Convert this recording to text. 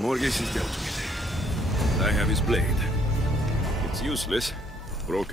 Morgus is dealt with. I have his blade. It's useless. Broken.